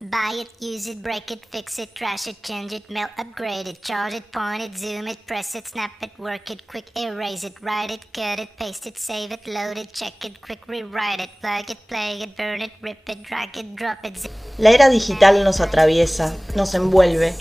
Buy it, use it, break it, fix it, trash it, change it, melt, upgrade it, charge it, point it, zoom it, press it, snap it, work it, quick erase it, write it, cut it, paste it, save it, load it, check it, quick rewrite it, plug it, play it, burn it, rip it, drag it, drop it. La era digital nos atraviesa, nos envuelve.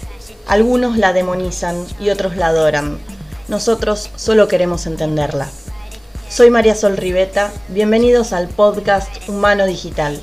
Algunos la demonizan y otros la adoran. Nosotros solo queremos entenderla. Soy María Sol Riveta, bienvenidos al podcast Humano Digital.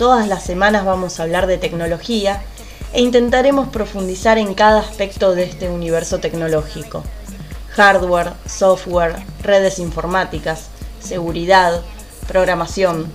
Todas las semanas vamos a hablar de tecnología e intentaremos profundizar en cada aspecto de este universo tecnológico. Hardware, software, redes informáticas, seguridad, programación,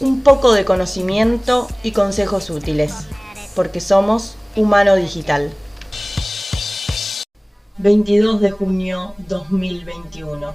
un poco de conocimiento y consejos útiles, porque somos Humano Digital. 22 de junio 2021.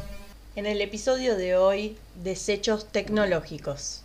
En el episodio de hoy, desechos tecnológicos.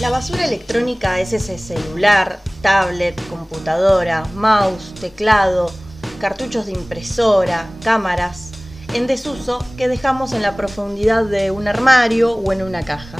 La basura electrónica es ese celular, tablet, computadora, mouse, teclado, cartuchos de impresora, cámaras, en desuso que dejamos en la profundidad de un armario o en una caja.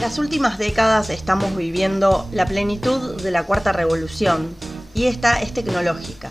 Las últimas décadas estamos viviendo la plenitud de la cuarta revolución y esta es tecnológica.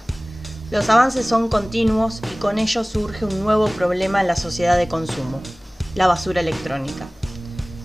Los avances son continuos y con ello surge un nuevo problema en la sociedad de consumo, la basura electrónica.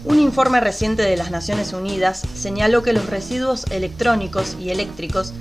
Un informe reciente de las Naciones Unidas señaló que los residuos electrónicos y eléctricos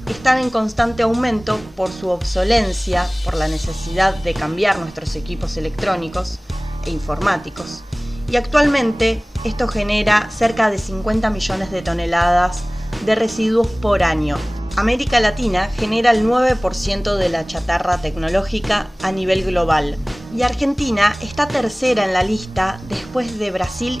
están en constante aumento por su obsolencia, por la necesidad de cambiar nuestros equipos electrónicos e informáticos. Y actualmente esto genera cerca de 50 millones de toneladas de residuos por año. América Latina genera el 9% de la chatarra tecnológica a nivel global y Argentina está tercera en la lista después de Brasil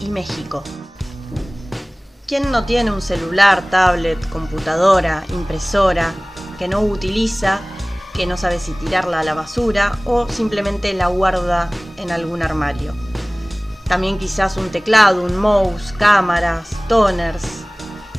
y México. ¿Quién no tiene un celular, tablet, computadora, impresora que no utiliza, que no sabe si tirarla a la basura o simplemente la guarda en algún armario? También quizás un teclado, un mouse, cámaras, toners.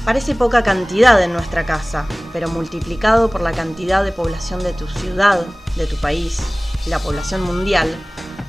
Parece poca cantidad en nuestra casa, pero multiplicado por la cantidad de población de tu ciudad, de tu país, la población mundial,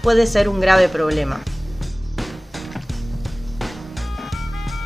puede ser un grave problema.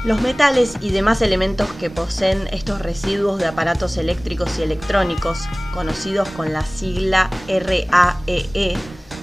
Los metales y demás elementos que poseen estos residuos de aparatos eléctricos y electrónicos, conocidos con la sigla RAEE,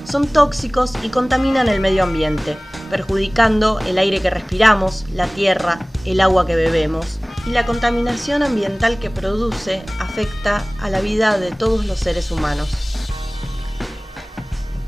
son tóxicos y contaminan el medio ambiente, perjudicando el aire que respiramos, la tierra, el agua que bebemos, y la contaminación ambiental que produce afecta a la vida de todos los seres humanos.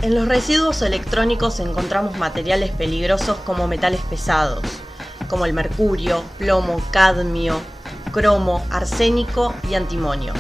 En los residuos electrónicos encontramos materiales peligrosos como metales pesados, como el mercurio, plomo, cadmio, cromo, arsénico y antimonio,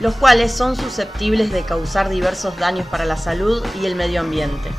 los cuales son susceptibles de causar diversos daños para la salud y el medio ambiente.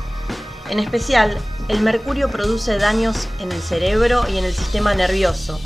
En especial, el mercurio produce daños en el cerebro y en el sistema nervioso.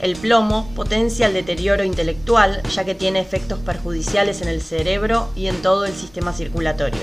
El plomo potencia el deterioro intelectual ya que tiene efectos perjudiciales en el cerebro y en todo el sistema circulatorio.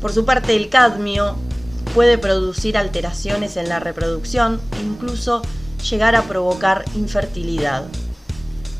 Por su parte, el cadmio puede producir alteraciones en la reproducción e incluso llegar a provocar infertilidad.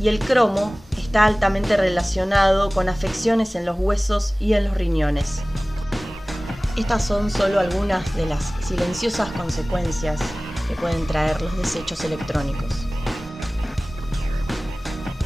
Y el cromo está altamente relacionado con afecciones en los huesos y en los riñones. Estas son solo algunas de las silenciosas consecuencias que pueden traer los desechos electrónicos.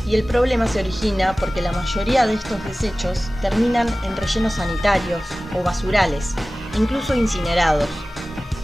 Y el problema se origina porque la mayoría de estos desechos terminan en rellenos sanitarios o basurales, incluso incinerados.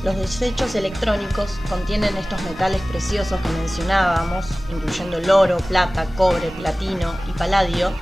Los desechos electrónicos contienen estos metales preciosos que mencionábamos, incluyendo el oro, plata, cobre, platino y paladio,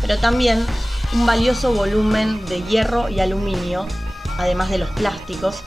pero también un valioso volumen de hierro y aluminio, además de los plásticos,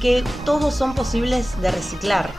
que todos son posibles de reciclar.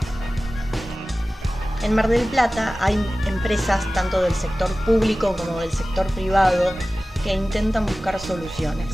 En Mar del Plata hay empresas tanto del sector público como del sector privado que intentan buscar soluciones.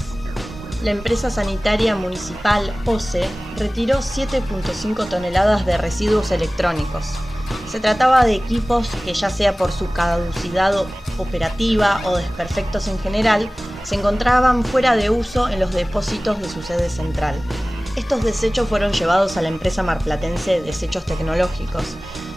La empresa sanitaria municipal OCE retiró 7.5 toneladas de residuos electrónicos. Se trataba de equipos que ya sea por su caducidad operativa o desperfectos en general, se encontraban fuera de uso en los depósitos de su sede central. Estos desechos fueron llevados a la empresa marplatense Desechos Tecnológicos,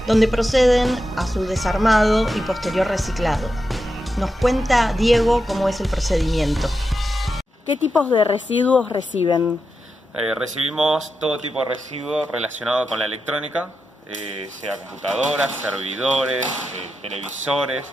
donde proceden a su desarmado y posterior reciclado. Nos cuenta Diego cómo es el procedimiento. ¿Qué tipos de residuos reciben? Eh, recibimos todo tipo de residuos relacionado con la electrónica, eh, sea computadoras, servidores, eh, televisores,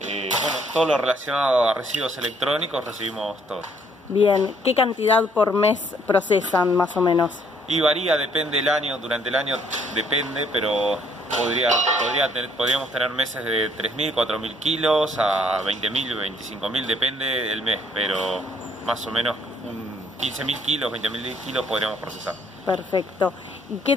eh, bueno, todo lo relacionado a residuos electrónicos recibimos todo. Bien, ¿qué cantidad por mes procesan más o menos? Y varía, depende del año, durante el año depende, pero podría, podría podríamos tener meses de 3.000, 4.000 kilos a 20.000, 25.000, depende del mes, pero más o menos un 15.000 kilos, 20.000 kilos podríamos procesar. Perfecto. ¿Y qué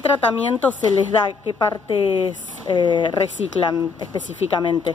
tratamiento se les da? ¿Qué partes eh, reciclan específicamente?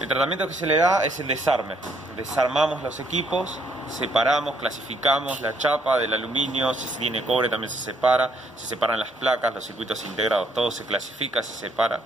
El tratamiento que se le da es el desarme. Desarmamos los equipos, separamos, clasificamos la chapa del aluminio, si tiene cobre también se separa, se separan las placas, los circuitos integrados, todo se clasifica, se separa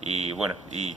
y bueno, y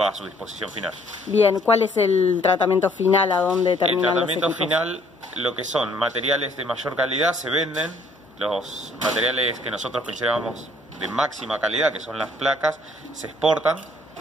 va a su disposición final. Bien, ¿cuál es el tratamiento final? ¿A dónde terminan El tratamiento final, lo que son materiales de mayor calidad, se venden, los materiales que nosotros consideramos de máxima calidad, que son las placas, se exportan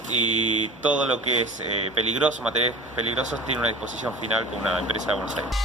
y todo lo que es eh, peligroso, materiales peligrosos, tiene una disposición final con una empresa de Buenos Aires.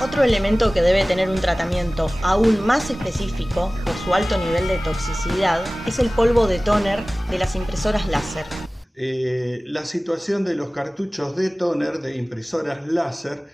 Otro elemento que debe tener un tratamiento aún más específico por su alto nivel de toxicidad es el polvo de toner de las impresoras láser. Eh, la situación de los cartuchos de toner de impresoras láser,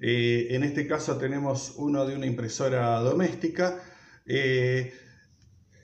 eh, en este caso tenemos uno de una impresora doméstica,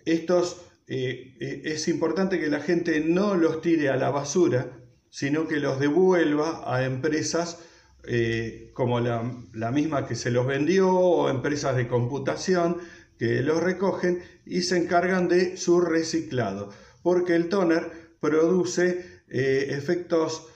estos eh, eh, es importante que la gente no los tire a la basura, sino que los devuelva a empresas eh, como la, la, misma que se los vendió o empresas de computación que los recogen y se encargan de su reciclado, porque el toner produce efectos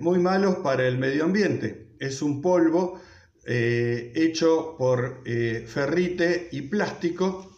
muy malos para el medio ambiente. Es un polvo hecho por ferrite y plástico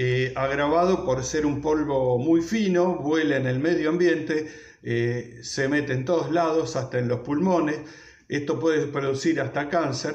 eh, agravado por ser un polvo muy fino, vuela en el medio ambiente, eh, se mete en todos lados, hasta en los pulmones. Esto puede producir hasta cáncer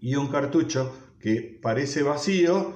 y un cartucho que parece vacío,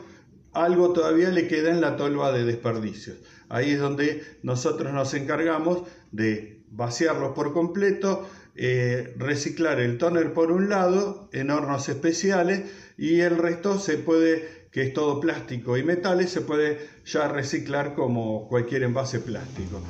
algo todavía le queda en la tolva de desperdicios. Ahí es donde nosotros nos encargamos de vaciarlos por completo, eh, reciclar el tóner por un lado en hornos especiales y el resto se puede que es todo plástico y metales, se puede ya reciclar como cualquier envase plástico.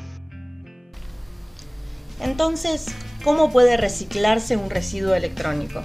Entonces, ¿cómo puede reciclarse un residuo electrónico?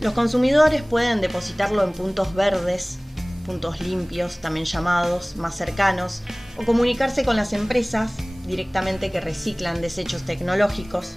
Los consumidores pueden depositarlo en puntos verdes, puntos limpios, también llamados, más cercanos, o comunicarse con las empresas directamente que reciclan desechos tecnológicos.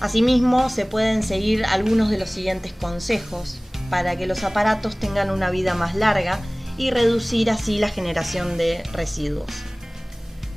Asimismo, se pueden seguir algunos de los siguientes consejos para que los aparatos tengan una vida más larga y reducir así la generación de residuos.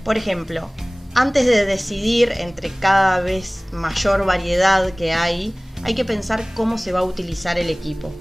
Por ejemplo, antes de decidir entre cada vez mayor variedad que hay, hay que pensar cómo se va a utilizar el equipo,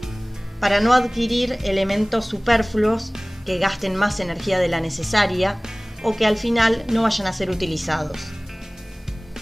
para no adquirir elementos superfluos que gasten más energía de la necesaria o que al final no vayan a ser utilizados.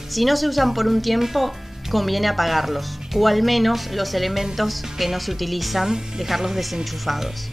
Si no se usan por un tiempo, conviene apagarlos, o al menos los elementos que no se utilizan, dejarlos desenchufados.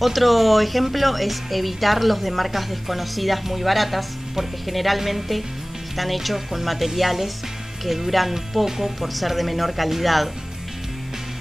Otro ejemplo es evitar los de marcas desconocidas muy baratas, porque generalmente están hechos con materiales que duran poco por ser de menor calidad.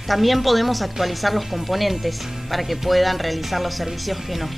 También podemos actualizar los componentes para que puedan realizar los servicios que nos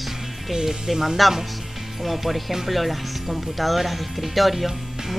que demandamos como por ejemplo las computadoras de escritorio,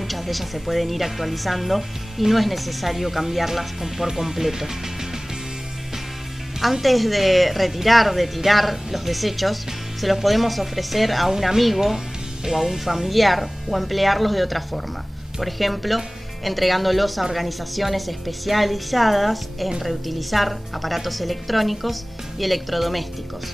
muchas de ellas se pueden ir actualizando y no es necesario cambiarlas por completo. Antes de retirar, de tirar los desechos, se los podemos ofrecer a un amigo o a un familiar o emplearlos de otra forma. Por ejemplo, entregándolos a organizaciones especializadas en reutilizar aparatos electrónicos y electrodomésticos.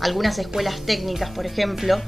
Algunas escuelas técnicas, por ejemplo,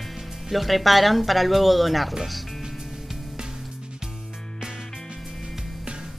los reparan para luego donarlos.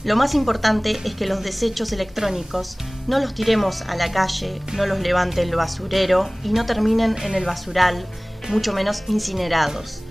Lo más importante es que los desechos electrónicos no los tiremos a la calle, no los levante el basurero y no terminen en el basural, mucho menos incinerados.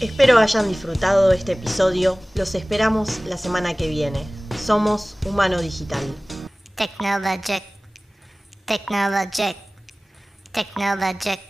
Espero hayan disfrutado de este episodio. Los esperamos la semana que viene. Somos Humano Digital. Technologic. Technologic. Technologic.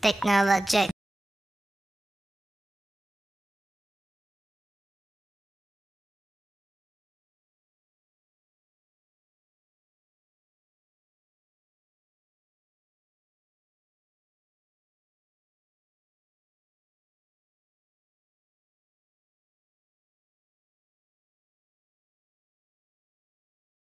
Technologic.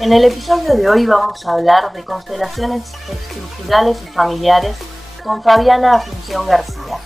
En el episodio de hoy vamos a hablar de constelaciones estructurales y familiares con Fabiana Asunción García.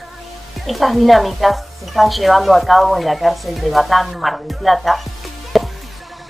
Estas dinámicas se están llevando a cabo en la cárcel de Batán, Mar del Plata,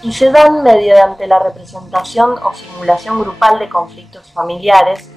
y se dan mediante la representación o simulación grupal de conflictos familiares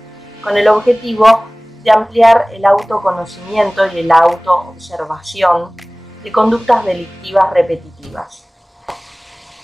con el objetivo de ampliar el autoconocimiento y el autoobservación de conductas delictivas repetitivas.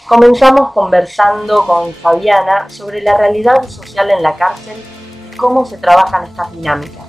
Comenzamos conversando con Fabiana sobre la realidad social en la cárcel y cómo se trabajan estas dinámicas.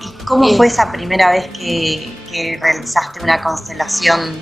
¿Y cómo fue esa primera vez que, que realizaste una constelación?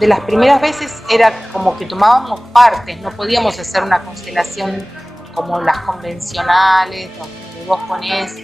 De las primeras veces era como que tomábamos partes, no podíamos hacer una constelación como las convencionales, donde vos ponés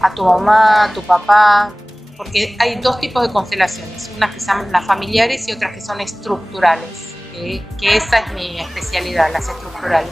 a tu mamá, a tu papá, porque hay dos tipos de constelaciones, unas que son las familiares y otras que son estructurales, que esa es mi especialidad, las estructurales.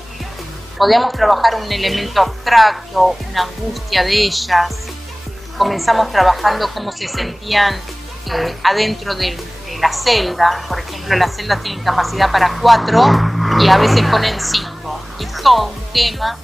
Podíamos trabajar un elemento abstracto, una angustia de ellas, comenzamos trabajando cómo se sentían eh, adentro de, la celda, por ejemplo, las celdas tienen capacidad para cuatro y a veces ponen cinco, y todo un tema,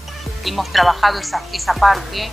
hemos trabajado esa, esa parte,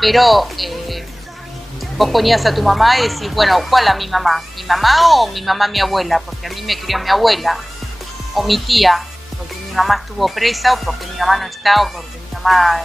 pero... Eh, vos ponías a tu mamá y decís, bueno, ¿cuál a mi mamá? ¿Mi mamá o mi mamá mi abuela? Porque a mí me crió mi abuela. O mi tía, porque mi mamá estuvo presa o porque mi mamá no está o porque mi mamá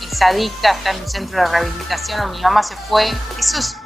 es adicta, está en un centro de rehabilitación o mi mamá se fue. Eso es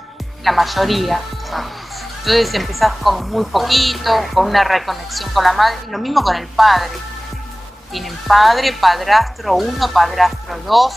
la mayoría. Entonces empezás con muy poquito, con una reconexión con la madre, lo mismo con el padre. Tienen padre, padrastro uno, padrastro dos,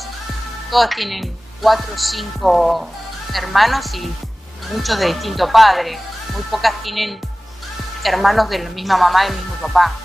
todos tienen cuatro o cinco hermanos y muchos de distinto padre. Muy pocas tienen hermanos de la misma mamá y el mismo papá.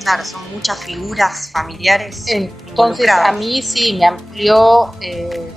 Claro, son muchas figuras familiares. Entonces a mí sí me amplió eh,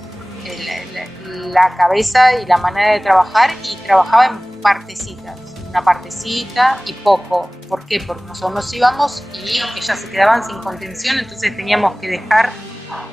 la, cabeza y la manera de trabajar y trabajaba en partecitas, una partecita y poco. ¿Por qué? Porque nosotros nos íbamos y ellas se quedaban sin contención, entonces teníamos que dejar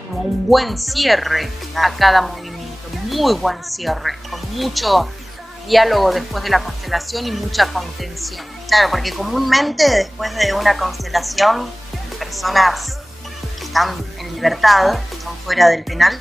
como un buen cierre a cada movimiento muy buen cierre, con mucho diálogo después de la constelación y mucha contención. Claro, porque comúnmente después de una constelación, personas que están en libertad, están fuera del penal,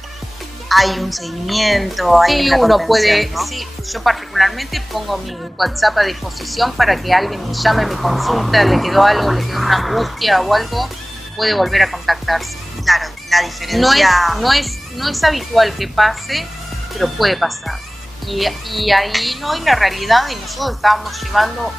hay un seguimiento, hay sí, uno puede, sí, yo particularmente pongo mi WhatsApp a disposición para que alguien me llame, me consulta, le quedó algo, le quedó una angustia o algo, puede volver a contactarse. Claro, la diferencia. No es, no es, no es habitual que pase, pero puede pasar. Y, ahí no hay la realidad y nosotros estábamos llevando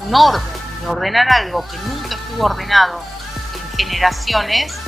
un orden, y ordenar algo que nunca estuvo ordenado en generaciones,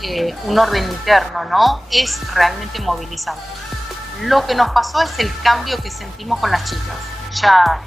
eh, un orden interno, ¿no? Es realmente movilizante. Lo que nos pasó es el cambio que sentimos con las chicas. Ya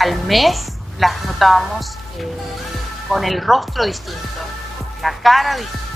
al mes las notábamos eh, con el rostro distinto, la cara distinta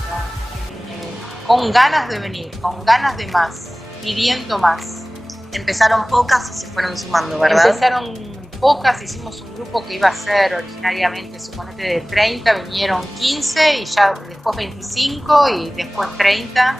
con ganas de venir, con ganas de más, pidiendo más. Empezaron pocas y se fueron sumando, ¿verdad? Empezaron pocas, hicimos un grupo que iba a ser originariamente, suponete, de 30, vinieron 15 y ya después 25 y después 30.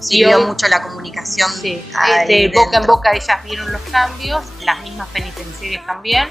Sirvió mucho la comunicación. Sí, de boca en boca ellas vieron los cambios, las mismas penitenciarias también.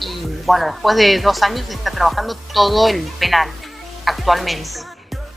Y bueno, después de dos años está trabajando todo el penal actualmente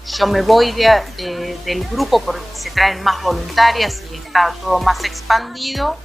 yo me voy del grupo porque se traen más voluntarias y está todo más expandido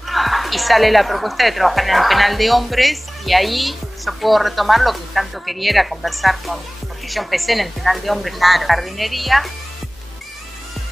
y sale la propuesta de trabajar en el penal de hombres y ahí yo puedo retomar lo que tanto quería era conversar con, porque yo empecé en el penal de hombres, en la jardinería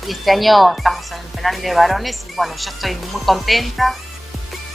y este año estamos en el penal de varones y bueno, yo estoy muy contenta.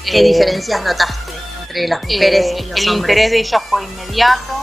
¿Qué eh, diferencias notaste entre las mujeres y eh, los el hombres? El interés de ellos fue inmediato,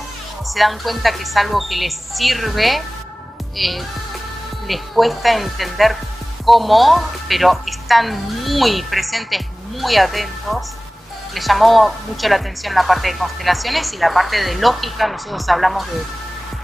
se dan cuenta que es algo que les sirve eh, les cuesta entender cómo, pero están muy presentes, muy atentos. Les llamó mucho la atención la parte de constelaciones y la parte de lógica. Nosotros hablamos de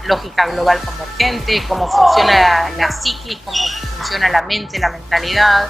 lógica global convergente, cómo funciona la psiquis, cómo funciona la mente, la mentalidad,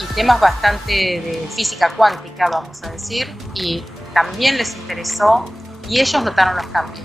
y, temas bastante de física cuántica, vamos a decir, y también les interesó y ellos notaron los cambios.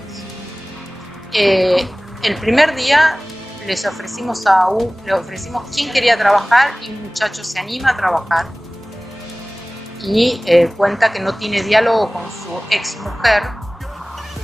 Eh, el primer día les ofrecimos a le ofrecimos quién quería trabajar y un muchacho se anima a trabajar. y eh, cuenta que no tiene diálogo con su ex mujer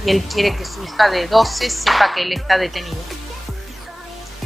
y él quiere que su hija de 12 sepa que él está detenido.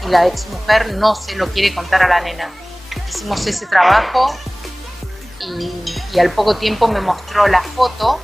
Y la ex mujer no se lo quiere contar a la nena. Hicimos ese trabajo y, y al poco tiempo me mostró la foto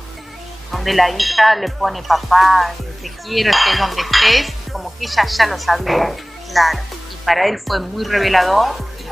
donde la hija le pone papá, te quiero, estés donde estés, como que ella ya lo sabía. Claro. Y para él fue muy revelador.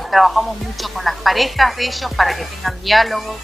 Trabajamos mucho con las parejas de ellos para que tengan diálogos,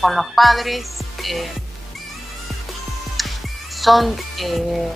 con los padres. eh, son, eh,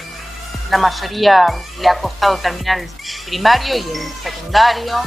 la mayoría le ha costado terminar el primario y el secundario.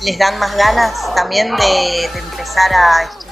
¿Les dan más ganas también de, de empezar a estudiar?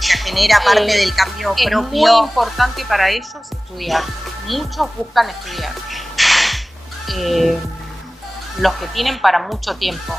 ¿Se genera parte Eh, del cambio Es muy propio? importante para ellos estudiar. Muchos buscan estudiar. Eh, los que tienen para mucho tiempo.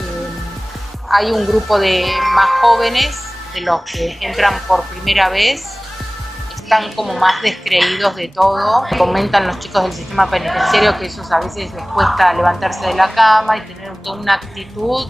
Eh, hay un grupo de más jóvenes, de los que entran por primera vez, están como más descreídos de todo. Comentan los chicos del sistema penitenciario que esos a veces les cuesta levantarse de la cama y tener toda una actitud.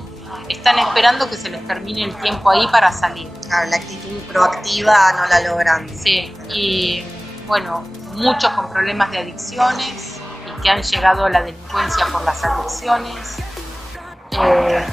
Están esperando que se les termine el tiempo ahí para salir. Claro, la actitud proactiva no la logran. Sí, y bueno, muchos con problemas de adicciones y que han llegado a la delincuencia por las adicciones. Eh,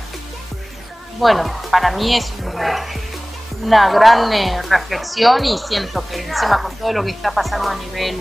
bueno, para mí es un- una gran eh, reflexión y siento que encima con todo lo que está pasando a nivel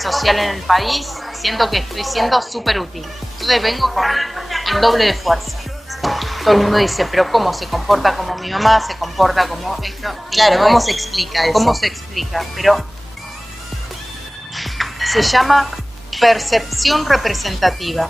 social en el país, siento que estoy siendo súper útil. Entonces vengo con el doble de fuerza. Todo el mundo dice, pero ¿cómo se comporta como mi mamá? ¿Se comporta como esto? Claro, ¿cómo es- se explica eso? ¿Cómo se explica? Pero se llama percepción representativa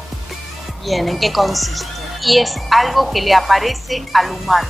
Bien, ¿en qué consiste? y es algo que le aparece al humano.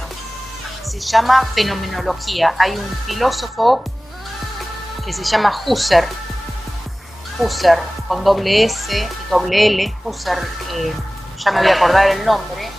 Se llama fenomenología. Hay un filósofo que se llama Husserl, Husserl con doble S y doble L, Husserl, eh, ya me voy a acordar el nombre,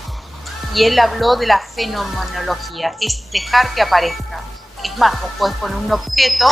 y él habló de la fenomenología, es dejar que aparezca. Es más, vos podés poner un objeto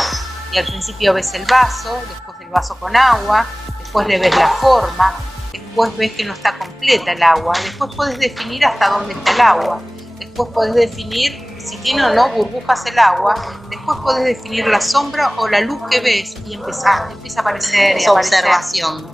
y al principio ves el vaso, después el vaso con agua, después le ves la forma, después ves que no está completa el agua, después podés definir hasta dónde está el agua, después podés definir si tiene o no burbujas el agua, después podés definir la sombra o la luz que ves y empezar, empieza a aparecer Esa observación.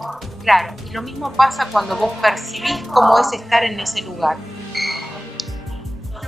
Claro, y lo mismo pasa cuando vos percibís cómo es estar en ese lugar.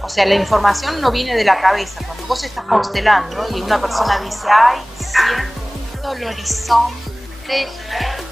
O sea, la información no viene de la cabeza. Cuando vos estás constelando y una persona dice, ay, siento el horizonte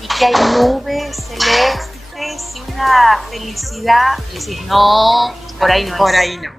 y que hay nubes celestes y una felicidad, y decís, no, por ahí no Por es. ahí no.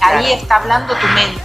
Ahí claro. está hablando tu mente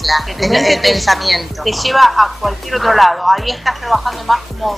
Claro, que tu es mente el te- pensamiento. te lleva a cualquier otro lado. Ahí estás trabajando más como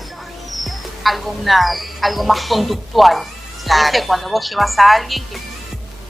algo, una, algo más conductual. Claro. ¿Viste? Cuando vos llevas a alguien que,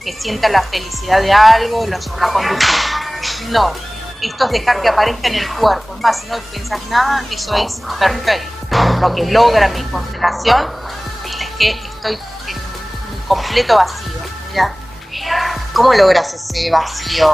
que sienta la felicidad de algo, lo llevas a conducir. No, esto es dejar que aparezca en el cuerpo. Es más, si no pensás nada, eso es perfecto. Lo que logra mi constelación es que estoy en un completo vacío. Mira, ¿cómo logras ese vacío?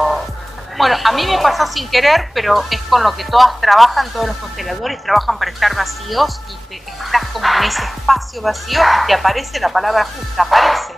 Bueno, a mí me pasó sin querer, pero es con lo que todas trabajan, todos los consteladores trabajan para estar vacíos y te, estás como en ese espacio vacío y te aparece la palabra justa, aparece.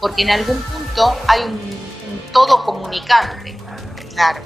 Porque en algún punto hay un, un todo comunicante. Claro,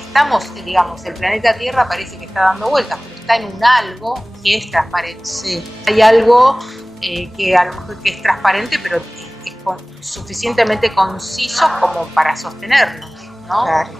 Estamos, digamos, el planeta Tierra parece que está dando vueltas, pero está en un algo que es transparente. sí, Hay algo eh, que a lo mejor que es transparente, pero es, es con- suficientemente conciso como para sostenernos, ¿no? claro.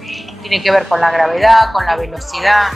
tiene que ver con la gravedad, con la velocidad,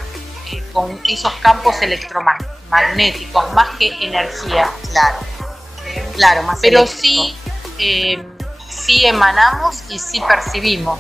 eh, con esos campos electromagnéticos, más que energía. Claro, claro, más Pero eléctrico. sí, eh, sí emanamos y sí percibimos.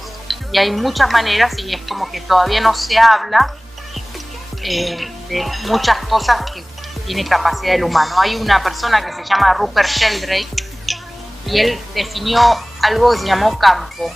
Y hay muchas maneras y es como que todavía no se habla eh, de muchas cosas que tiene capacidad el humano. Hay una persona que se llama Rupert Sheldrake y él definió algo que se llamó campo,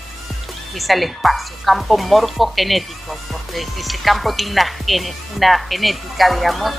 que es el espacio, campo morfogenético, porque ese campo tiene una, gene- una genética, digamos,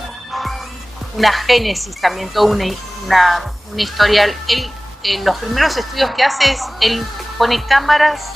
una génesis también, toda una, una, una historial. Él, eh, los primeros estudios que hace es, él pone cámaras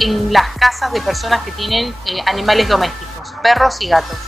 en las casas de personas que tienen eh, animales domésticos, perros y gatos.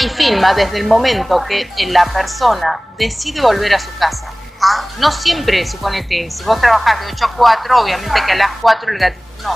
Y filma desde el momento que eh, la persona decide volver a su casa. Ah, no siempre, suponete, si vos trabajás de 8 a 4, obviamente que a las 4 el gatito. No.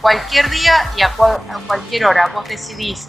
Cualquier día y a, a cualquier hora vos decidís,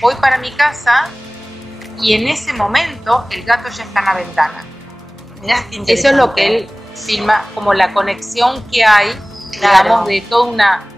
voy para mi casa y en ese momento el gato ya está en la ventana. Mirá, Eso es lo que él filma, como la conexión que hay, digamos, de toda una,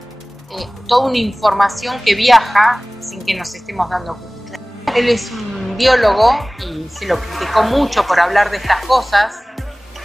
eh, toda una información que viaja sin que nos estemos dando cuenta. Él es un biólogo y se lo criticó mucho por hablar de estas cosas.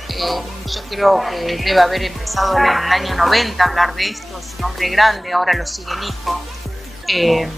Eh, yo creo que debe haber empezado en el año 90 a hablar de esto, es un hombre grande, ahora lo sigue el hijo. Eh,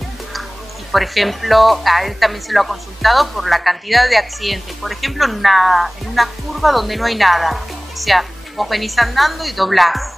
por ejemplo, a él también se lo ha consultado por la cantidad de accidentes. Por ejemplo, en una, en una curva donde no hay nada. O sea, vos venís andando y doblás.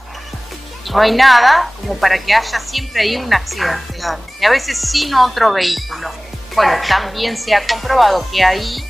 Y no hay nada como para que haya siempre ahí un accidente. Claro. Y a veces sin otro vehículo. Bueno, también se ha comprobado que ahí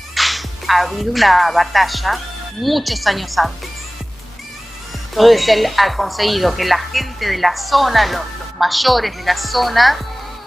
ha habido una batalla muchos años antes. Entonces él ha conseguido que la gente de la zona, los, los mayores de la zona,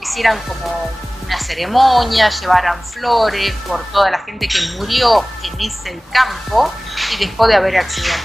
hicieran como una ceremonia, llevaran flores por toda la gente que murió en ese campo y dejó de haber accidentes.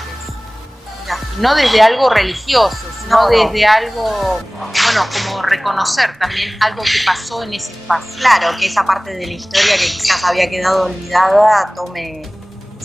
No desde algo religioso, sino No, no. desde algo, bueno, como reconocer también algo que pasó en ese espacio. Claro, que esa parte de la historia que quizás había quedado olvidada tome,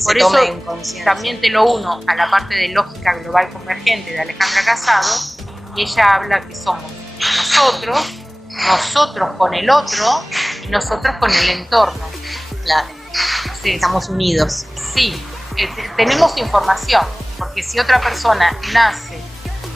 Por eso. También te lo uno a la parte de lógica global convergente de Alejandra Casado, y ella habla que somos nosotros, nosotros con el otro y nosotros con el entorno. Claro, Sí, estamos unidos. sí, eh, te- tenemos información, porque si otra persona nace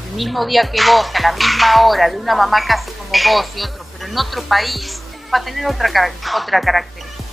el mismo día que vos, a la misma hora, de una mamá casi como vos y otro, pero en otro país, va a tener otra, otra característica.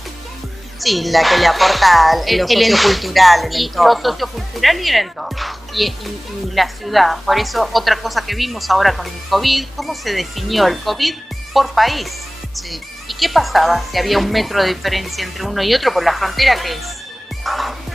Sí, la que le aporta El- lo el sociocultural, el y entorno. lo sociocultural y el entorno y, y- y la ciudad. Por eso otra cosa que vimos ahora con el COVID, cómo se definió el COVID por país. Sí, ¿Y qué pasaba si había un metro de diferencia entre uno y otro por la frontera que es?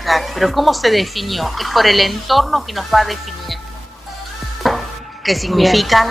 claro. Pero ¿cómo se definió? Es por el entorno que nos va definiendo. ¿Qué significan?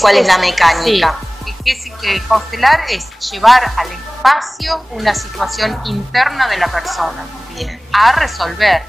¿Cuál es es- la mecánica? Sí, que, que- que constelar es llevar al espacio una situación interna de la persona Bien, a resolver.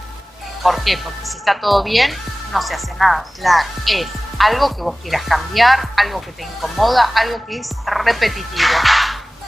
¿Por qué? Porque si está todo bien, no se hace nada. claro. es algo que vos quieras cambiar, algo que te incomoda, algo que es repetitivo,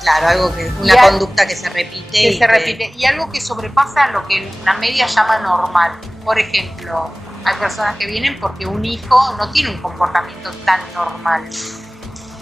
Claro, algo que una Y al- conducta que se repite. que y se repite y algo que sobrepasa lo que la media llama normal. Por ejemplo, hay personas que vienen porque un hijo no tiene un comportamiento tan normal,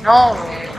¿no? Eh,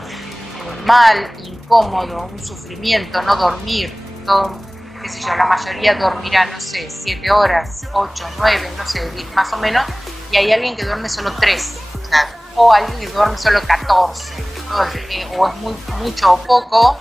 mal, incómodo, un sufrimiento, no dormir, todo, qué sé yo, la mayoría dormirá, no sé, siete horas, ocho, nueve, no sé, diez, más o menos, y hay alguien que duerme solo tres. Claro, o alguien que duerme solo 14, Entonces, eh, o es muy, mucho o poco,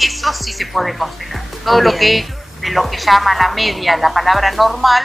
eso sí se puede considerar. Todo lo que de lo que llama la media la palabra normal,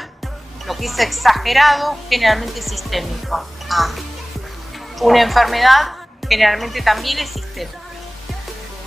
lo que es exagerado generalmente es sistémico. ah, Una enfermedad generalmente también es sistémica.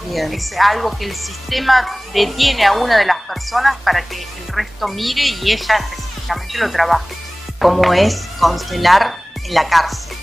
bien. Es algo que el sistema detiene a una de las personas para que el resto mire y ella específicamente lo trabaje. cómo es constelar en la cárcel.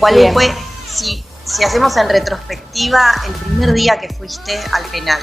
¿Cuál Bien. fue, si, si hacemos en retrospectiva, el primer día que fuiste al penal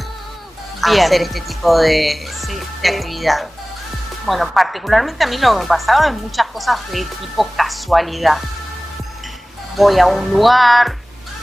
a Bien. hacer este tipo de, Sí, de eh, actividad? Bueno, particularmente a mí lo que me pasaba es muchas cosas de tipo casualidad. Voy a un lugar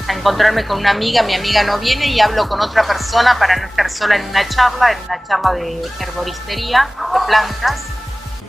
a encontrarme con una amiga, mi amiga no viene y hablo con otra persona para no estar sola en una charla, en una charla de herboristería, de plantas,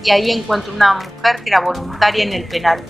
y ahí encuentro una mujer que era voluntaria en el penal.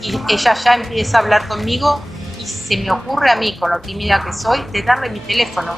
Y ella ya empieza a hablar conmigo y se me ocurre a mí, con lo tímida que soy, de darle mi teléfono.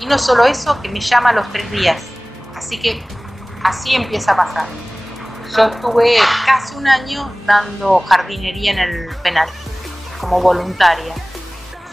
Y no solo eso, que me llama a los tres días. Así que así empieza a pasar. Yo estuve casi un año dando jardinería en el penal, como voluntaria.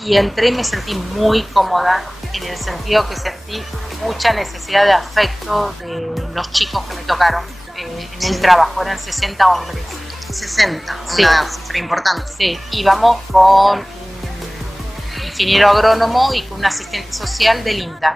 Y entré y me sentí muy cómoda, en el sentido que sentí mucha necesidad de afecto de los chicos que me tocaron eh, en el trabajo. Eran 60 hombres. 60, Sí. una cifra importante. Sí, íbamos con un ingeniero agrónomo y con un asistente social del INTA.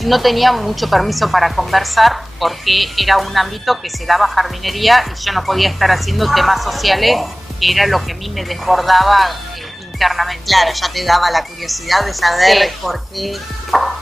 No tenía mucho permiso para conversar porque era un ámbito que se daba jardinería y yo no podía estar haciendo temas sociales, que era lo que a mí me desbordaba eh, internamente. Claro, ya te daba la curiosidad de saber Sí. por qué,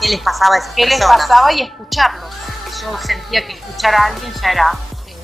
qué les pasaba a esas ¿Qué les pasaba y escucharlos? yo sentía que escuchar a alguien ya era eh,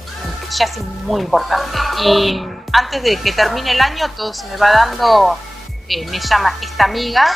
ya es muy importante. Y antes de que termine el año, todo se me va dando, eh, me llama esta amiga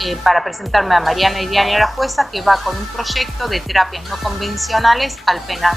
eh, para presentarme a Mariana y Diana la jueza, que va con un proyecto de terapias no convencionales al penal.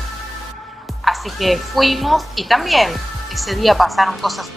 Así que fuimos y también ese día pasaron cosas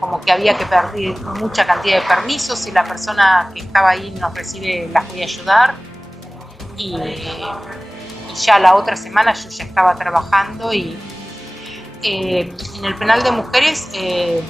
como que había que pedir mucha cantidad de permisos y la persona que estaba ahí nos recibe las voy a ayudar y, y ya la otra semana yo ya estaba trabajando y eh, en el penal de mujeres eh,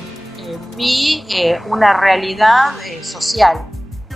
eh, vi eh, una realidad eh, social,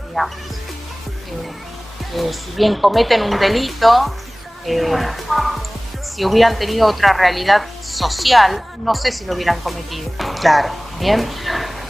digamos. Eh, que si bien cometen un delito, eh, si hubieran tenido otra realidad social, no sé si lo hubieran cometido. Claro. Bien.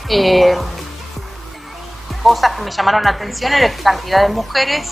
Eh, cosas que me llamaron la atención era la cantidad de mujeres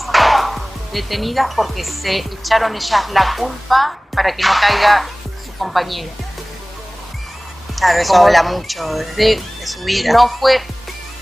detenidas porque se echaron ellas la culpa para que no caiga su compañero. Claro, eso Como habla mucho de, De- de su vida. No fue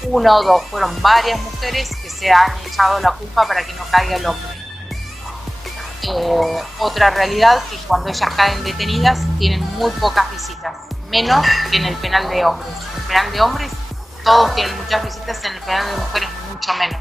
una o dos, fueron varias mujeres que se han echado la culpa para que no caiga el hombre. Eh, otra realidad que cuando ellas caen detenidas tienen muy pocas visitas, menos que en el penal de hombres. En el penal de hombres todos tienen muchas visitas, en el penal de mujeres mucho menos.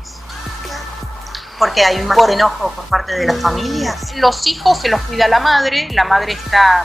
Porque hay más Por- enojo por parte de las familias. Los hijos se los cuida la madre, la madre está,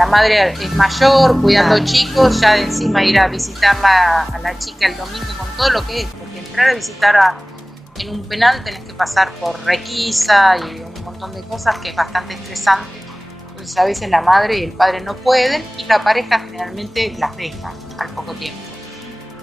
la madre es mayor, cuidando Claro. chicos, ya de encima ir a visitarla a la chica el domingo con todo lo que es, porque entrar a visitar a- en un penal tenés que pasar por requisa y un montón de cosas que es bastante estresante. Entonces a veces la madre y el padre no pueden y la pareja generalmente las deja al poco tiempo.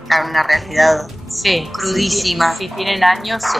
Claro, una realidad. Sí, Crudísima. Si, si tienen años, sí.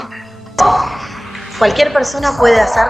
Cualquier persona puede hacer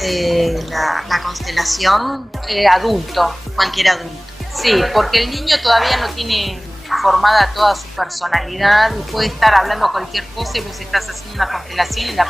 eh, la, la constelación, Eh, adulto, cualquier adulto. Sí, porque el niño todavía no tiene formada toda su personalidad y puede estar hablando cualquier cosa y vos estás haciendo una constelación y la-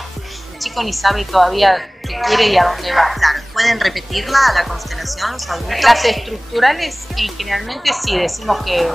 el chico ni sabe todavía qué quiere y a dónde va. Claro, ¿pueden repetirla la constelación los adultos? Las estructurales eh, generalmente sí decimos que,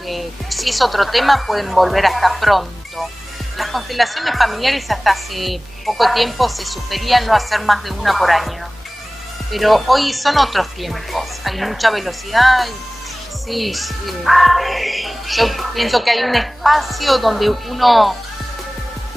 que si es otro tema pueden volver hasta pronto. Las constelaciones familiares hasta hace poco tiempo se sugerían no hacer más de una por año. Pero hoy son otros tiempos, hay mucha velocidad y sí, sí. yo pienso que hay un espacio donde uno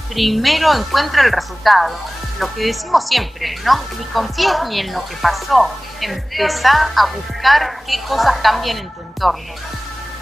primero encuentra el resultado. Lo que decimos siempre, no ni confíes ni en lo que pasó, empezá a buscar qué cosas cambian en tu entorno.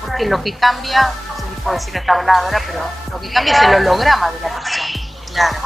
Porque lo que cambia, no sé si puedo decir esta palabra, pero lo que cambia es el holograma de la persona. Claro.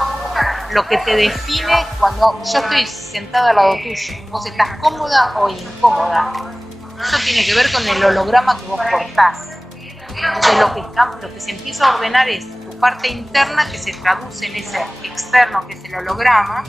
Lo que te define cuando yo estoy sentada al lado tuyo, vos estás cómoda o incómoda. Eso tiene que ver con el holograma que vos portás. Entonces lo que, lo que se empieza a ordenar es tu parte interna que se traduce en ese externo que es el holograma.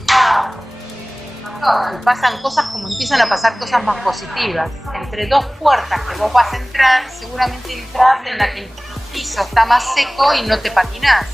Y pasan cosas como empiezan a pasar cosas más positivas. Entre dos puertas que vos vas a entrar, seguramente entras en la que el piso está más seco y no te patinás.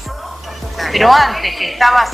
Pero antes que estabas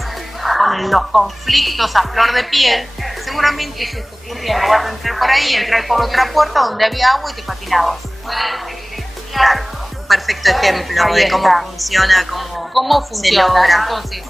con los conflictos a flor de piel, seguramente se te ocurría en lugar de entrar por ahí, entrar por otra puerta donde había agua y te patinabas. Claro, un perfecto ejemplo Ahí de cómo funciona, cómo, ¿Cómo se funciona? logra. Entonces,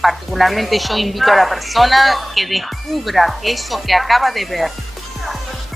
particularmente yo invito a la persona que descubra que eso que acaba de ver,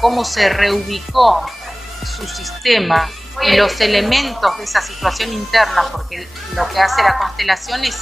cómo se reubicó su sistema los elementos de esa situación interna, porque lo que hace la constelación es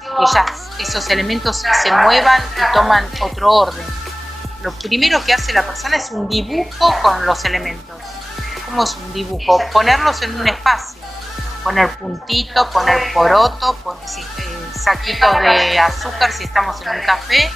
que ya esos elementos se muevan y toman otro orden. Lo primero que hace la persona es un dibujo con los elementos. ¿Cómo es un dibujo? Ponerlos en un espacio. Poner puntito, poner poroto, poner eh, saquitos de azúcar si estamos en un café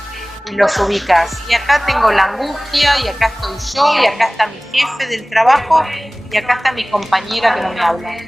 y los ubicas. Y acá tengo la angustia, y acá estoy yo, y acá está mi jefe del trabajo, y acá está mi compañera que no me habla.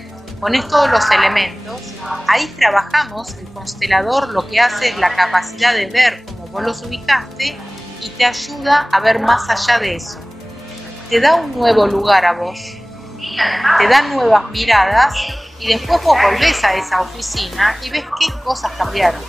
Pones todos los elementos, ahí trabajamos, el constelador lo que hace es la capacidad de ver cómo vos los ubicaste y te ayuda a ver más allá de eso. Te da un nuevo lugar a vos, te da nuevas miradas y después vos volvés a esa oficina y ves qué cosas cambiaron.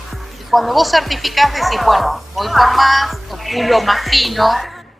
Cuando vos certificás decís, bueno, voy por más, o pulo más fino,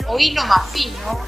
o hilo más fino,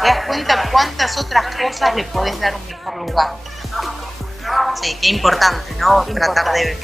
te das cuenta cuántas otras cosas le podés dar un mejor lugar. Sí, qué importante, ¿no? Qué Tratar de, de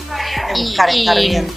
Y, buscar estar y bien.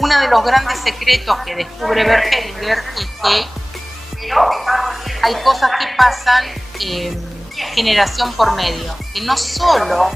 uno de los grandes secretos que descubre Bergelinger es que hay cosas que pasan eh, generación por medio, que no solo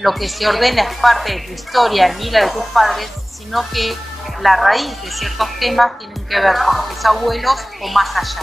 lo que se ordena es parte de tu historia ni la de tus padres, sino que la raíz de ciertos temas tienen que ver con tus abuelos o más allá,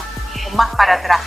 o más para atrás.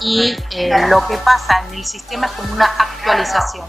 Y eh, lo que pasa en el sistema es como una actualización,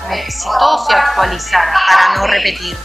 como que si todo se actualizara. Para no repetir.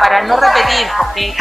Para no repetir, porque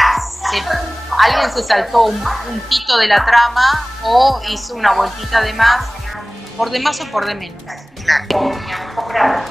alguien se saltó un puntito de la trama o hizo una vueltita de más, por de más o por de menos.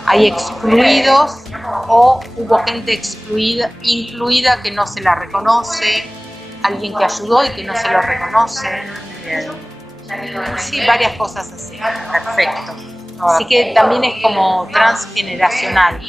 Hay excluidos o hubo gente excluida, incluida que no se la reconoce, alguien que ayudó y que no se lo reconoce. Sí, varias cosas así. Perfecto. Así que también es como transgeneracional.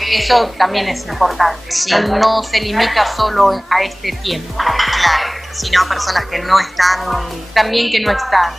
Eso también es importante. No se limita solo a este tiempo. Claro, sino a personas que no están. También que no están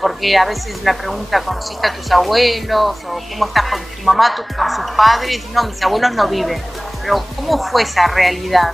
porque a veces la pregunta, ¿conociste a tus abuelos? ¿O cómo estás con tu mamá, con sus padres? No, mis abuelos no viven. Pero ¿cómo fue esa realidad?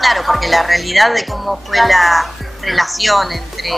Claro, porque la realidad de cómo fue la relación entre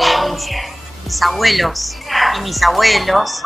mis, abuelos y mis abuelos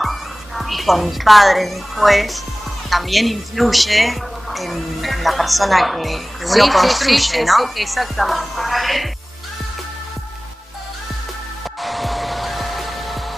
y con mis padres después también influye en, la persona que, uno construye, ¿no? Sí, exactamente.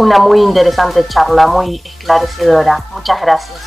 Una muy interesante charla, muy esclarecedora. Muchas gracias.